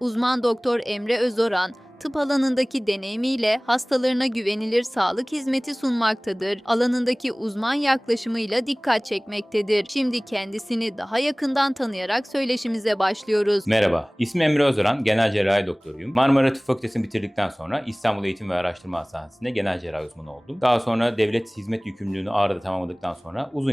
Uzman doktor Emre Özoran, tıp alanındaki deneyimiyle hastalarına güvenilir sağlık hizmeti sunmaktadır. Alanındaki uzman yaklaşımıyla dikkat çekmektedir. Şimdi kendisini daha yakından tanıyarak söyleşimize başlıyoruz. Merhaba, ismim Emre Özoran, genel cerrahi doktoruyum. Marmara Tıp Fakültesini bitirdikten sonra İstanbul Eğitim ve Araştırma Hastanesi'nde genel cerrahi uzmanı oldum. Daha sonra devlet hizmet yükümlülüğünü Ağrı'da tamamladıktan sonra uzun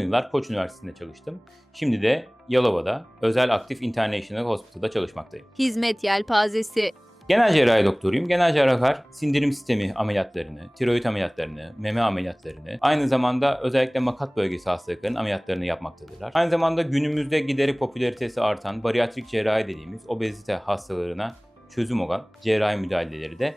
yıllar Koç Üniversitesi'nde çalıştım. Şimdi de Yalova'da Özel Aktif International Hospital'da çalışmaktayım. Hizmet yelpazesi Genel cerrahi doktoruyum. Genel cerrahlar sindirim sistemi ameliyatlarını, tiroid ameliyatlarını, meme ameliyatlarını, aynı zamanda özellikle makat bölgesi hastalıklarının ameliyatlarını yapmaktadırlar. Aynı zamanda günümüzde giderek popülaritesi artan bariyatrik cerrahi dediğimiz obezite hastalarına çözüm olan cerrahi müdahaleleri de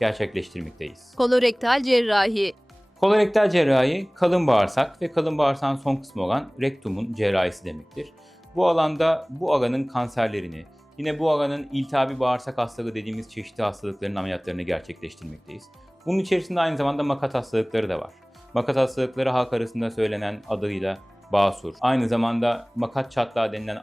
gerçekleştirmekteyiz. kolorektal cerrahi, Kolorektal cerrahi kalın bağırsak ve kalın bağırsağın son kısmı olan rektumun cerrahisi demektir. Bu alanda bu alanın kanserlerini, yine bu alanın iltihabi bağırsak hastalığı dediğimiz çeşitli hastalıkların ameliyatlarını gerçekleştirmekteyiz. Bunun içerisinde aynı zamanda makat hastalıkları da var. Makat hastalıkları halk arasında söylenen adıyla basur. Aynı zamanda makat çatlağı denilen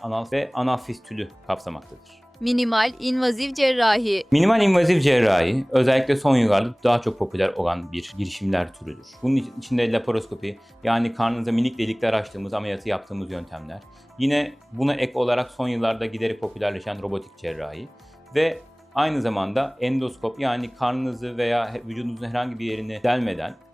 anal ve anal fistülü kapsamaktadır. Minimal invaziv cerrahi, Minimal invazif cerrahi özellikle son yıllarda daha çok popüler olan bir girişimler türüdür. Bunun iç- içinde laparoskopi yani karnınıza minik delikler açtığımız ameliyatı yaptığımız yöntemler. Yine buna ek olarak son yıllarda giderek popülerleşen robotik cerrahi ve aynı zamanda endoskop yani karnınızı veya vücudunuzun herhangi bir yerini delmeden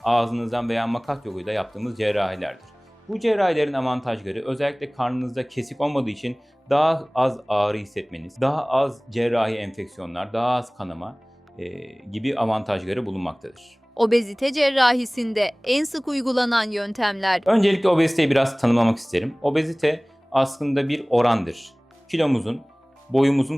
ağzınızdan veya makat yoluyla yaptığımız cerrahilerdir. Bu cerrahilerin avantajları özellikle karnınızda kesik olmadığı için daha az ağrı hissetmeniz, daha az cerrahi enfeksiyonlar, daha az kanama e, gibi avantajları bulunmaktadır. obezite cerrahisinde en sık uygulanan yöntemler, Öncelikle obeziteyi biraz tanımlamak isterim. Obezite aslında bir orandır. Kilomuzun boyumuzun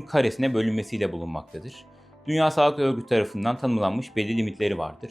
karesine bölünmesiyle bulunmaktadır. Dünya Sağlık Örgütü tarafından tanımlanmış belli limitleri vardır.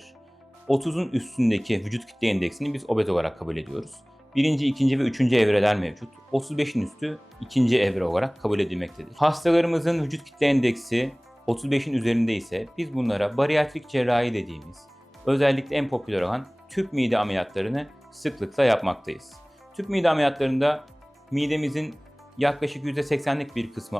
30'un üstündeki vücut kitle endeksini biz obez olarak kabul ediyoruz. Birinci, ikinci ve üçüncü evreler mevcut. 35'in üstü ikinci evre olarak kabul edilmektedir. Hastalarımızın vücut kitle endeksi 35'in üzerinde ise biz bunlara bariyatrik cerrahi dediğimiz özellikle en popüler olan tüp mide ameliyatlarını sıklıkla yapmaktayız. Tüp mide ameliyatlarında midemizin yaklaşık %80'lik bir kısmı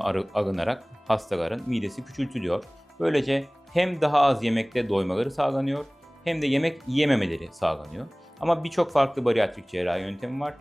alınarak hastaların midesi küçültülüyor. Böylece hem daha az yemekte doymaları sağlanıyor hem de yemek yememeleri sağlanıyor. Ama birçok farklı bariyatrik cerrahi yöntemi var.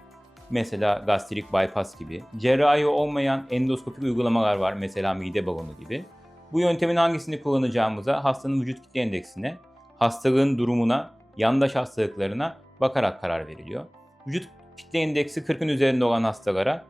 Mesela gastrik bypass gibi. Cerrahi olmayan endoskopik uygulamalar var. Mesela mide balonu gibi. Bu yöntemin hangisini kullanacağımıza hastanın vücut kitle endeksine, hastalığın durumuna, yandaş hastalıklarına bakarak karar veriliyor. Vücut kitle indeksi 40'ın üzerinde olan hastalara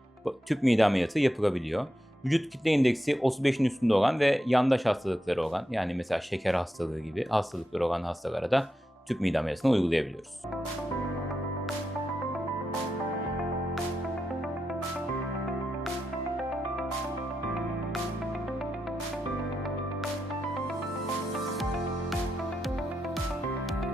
tüp mide ameliyatı yapılabiliyor. Vücut kitle indeksi 35'in üstünde olan ve yandaş hastalıkları olan yani mesela şeker hastalığı gibi hastalıkları olan hastalara da tüp mide ameliyatını uygulayabiliyoruz.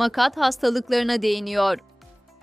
Makat hastalıklarına değiniyor.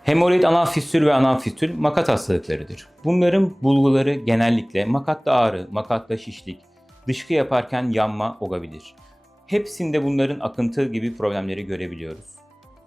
Hemoroid anal fistül ve anal fistül makat hastalıklarıdır. Bunların bulguları genellikle makatta ağrı, makatta şişlik, dışkı yaparken yanma olabilir. Hepsinde bunların akıntı gibi problemleri görebiliyoruz.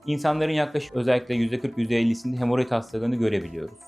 İnsanların yaklaşık özellikle %40-%50'sinde hemoroid hastalığını görebiliyoruz.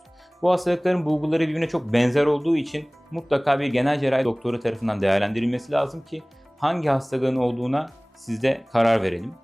Bu hastalıkların bulguları birbirine çok benzer olduğu için mutlaka bir genel cerrahi doktoru tarafından değerlendirilmesi lazım ki hangi hastalığın olduğuna siz de karar verelim.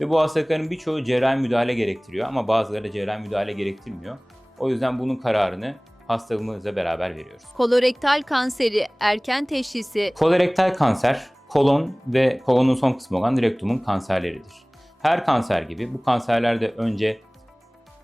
Ve bu hastalıkların birçoğu cerrahi müdahale gerektiriyor ama bazıları cerrahi müdahale gerektirmiyor. O yüzden bunun kararını hastalığımızla beraber veriyoruz. Kolorektal kanseri erken teşhisi, Kolorektal kanser, kolon ve kolonun son kısmı olan rektumun kanserleridir. Her kanser gibi bu kanserler de önce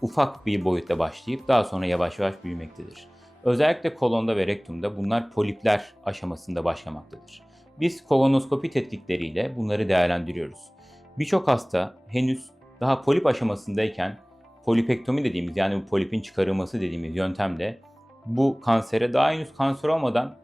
ufak bir boyutta başlayıp daha sonra yavaş yavaş büyümektedir. Özellikle kolonda ve rektumda bunlar polipler aşamasında başlamaktadır. Biz kolonoskopi tetkikleriyle bunları değerlendiriyoruz. Birçok hasta henüz daha polip aşamasındayken polipektomi dediğimiz yani bu polipin çıkarılması dediğimiz yöntemle bu kansere daha henüz kanser olmadan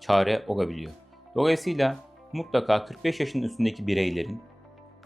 çare olabiliyor. Dolayısıyla mutlaka 45 yaşın üstündeki bireylerin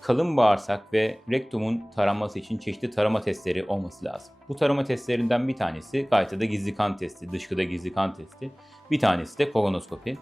kalın bağırsak ve rektumun taranması için çeşitli tarama testleri olması lazım. Bu tarama testlerinden bir tanesi gaytada gizli kan testi, dışkıda gizli kan testi. Bir tanesi de kolonoskopi.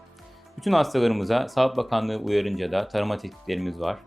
Bütün hastalarımıza Sağlık Bakanlığı uyarınca da tarama tekniklerimiz var.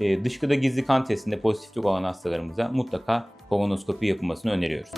Ee, dışkıda gizli kan testinde pozitiflik olan hastalarımıza mutlaka kolonoskopi yapılmasını öneriyoruz.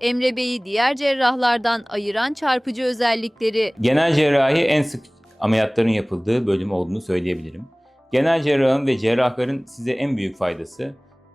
Emre Bey'i diğer cerrahlardan ayıran çarpıcı özellikleri Genel cerrahi en sık ameliyatların yapıldığı bölüm olduğunu söyleyebilirim. Genel cerrahın ve cerrahların size en büyük faydası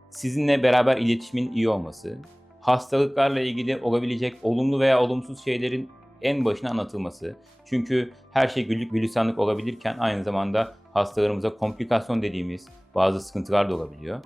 sizinle beraber iletişimin iyi olması, hastalıklarla ilgili olabilecek olumlu veya olumsuz şeylerin en başına anlatılması. Çünkü her şey güllük gülistanlık olabilirken aynı zamanda hastalarımıza komplikasyon dediğimiz bazı sıkıntılar da olabiliyor.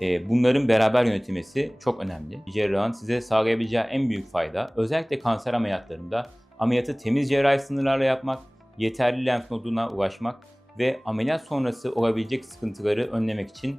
Ee, Bunların beraber yönetilmesi çok önemli. Cerrahın size sağlayabileceği en büyük fayda özellikle kanser ameliyatlarında ameliyatı temiz cerrahi sınırlarla yapmak, yeterli lenf noduna ulaşmak ve ameliyat sonrası olabilecek sıkıntıları önlemek için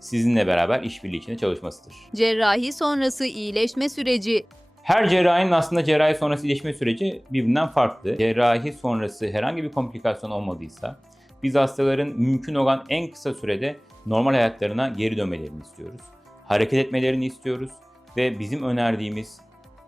sizinle beraber işbirliği içinde çalışmasıdır. cerrahi sonrası iyileşme süreci Her cerrahinin aslında cerrahi sonrası iyileşme süreci birbirinden farklı. Cerrahi sonrası herhangi bir komplikasyon olmadıysa biz hastaların mümkün olan en kısa sürede normal hayatlarına geri dönmelerini istiyoruz. Hareket etmelerini istiyoruz ve bizim önerdiğimiz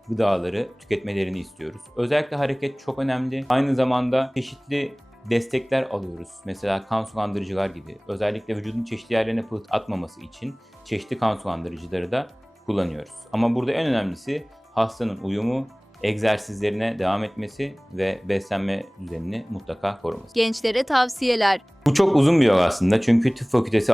gıdaları tüketmelerini istiyoruz. Özellikle hareket çok önemli. Aynı zamanda çeşitli destekler alıyoruz. Mesela kan sulandırıcılar gibi. Özellikle vücudun çeşitli yerlerine pıht atmaması için çeşitli kan sulandırıcıları da kullanıyoruz. Ama burada en önemlisi hastanın uyumu, egzersizlerine devam etmesi ve beslenme düzenini mutlaka koruması. gençlere tavsiyeler Bu çok uzun bir yol aslında çünkü tıp fakültesi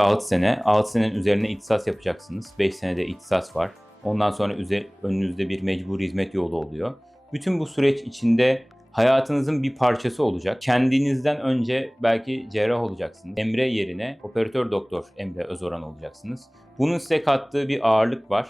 6 sene. 6 senenin üzerine ihtisas yapacaksınız. 5 senede ihtisas var. Ondan sonra önünüzde bir mecburi hizmet yolu oluyor. Bütün bu süreç içinde hayatınızın bir parçası olacak. Kendinizden önce belki cerrah olacaksınız. Emre yerine operatör doktor Emre Özoran olacaksınız. Bunun size kattığı bir ağırlık var.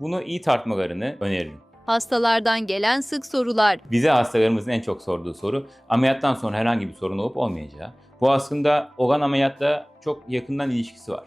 Bunu iyi tartmalarını öneririm. Hastalardan gelen sık sorular Bize hastalarımızın en çok sorduğu soru ameliyattan sonra herhangi bir sorun olup olmayacağı. Bu aslında olan ameliyatla çok yakından ilişkisi var.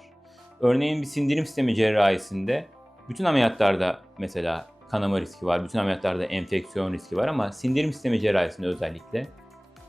Örneğin bir sindirim sistemi cerrahisinde bütün ameliyatlarda mesela kanama riski var, bütün ameliyatlarda enfeksiyon riski var ama sindirim sistemi cerrahisinde özellikle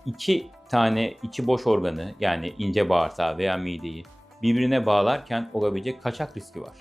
iki tane içi boş organı yani ince bağırsağı veya mideyi birbirine bağlarken olabilecek kaçak riski var.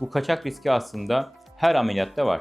Bu kaçak riski aslında her ameliyatta var.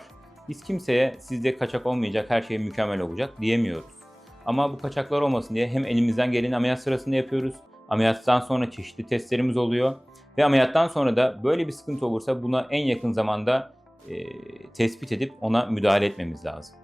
Biz kimseye sizde kaçak olmayacak, her şey mükemmel olacak diyemiyoruz. Ama bu kaçaklar olmasın diye hem elimizden geleni ameliyat sırasında yapıyoruz. Ameliyattan sonra çeşitli testlerimiz oluyor. Ve ameliyattan sonra da böyle bir sıkıntı olursa buna en yakın zamanda e, tespit edip ona müdahale etmemiz lazım.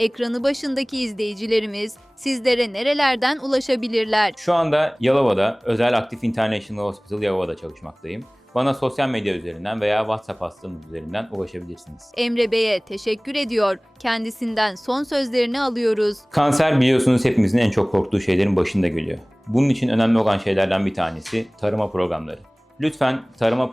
Ekranı başındaki izleyicilerimiz sizlere nerelerden ulaşabilirler? Şu anda Yalova'da Özel Aktif International Hospital Yalova'da çalışmaktayım. Bana sosyal medya üzerinden veya WhatsApp hattımız üzerinden ulaşabilirsiniz. Emre Bey'e teşekkür ediyor. Kendisinden son sözlerini alıyoruz. Kanser biliyorsunuz hepimizin en çok korktuğu şeylerin başında geliyor. Bunun için önemli olan şeylerden bir tanesi tarıma programları. Lütfen tarıma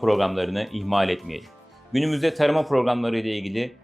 programlarını ihmal etmeyelim. Günümüzde tarıma programları ile ilgili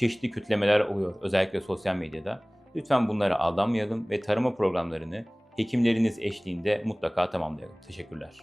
çeşitli kütlemeler oluyor özellikle sosyal medyada. Lütfen bunlara aldanmayalım ve tarıma programlarını hekimleriniz eşliğinde mutlaka tamamlayalım. Teşekkürler.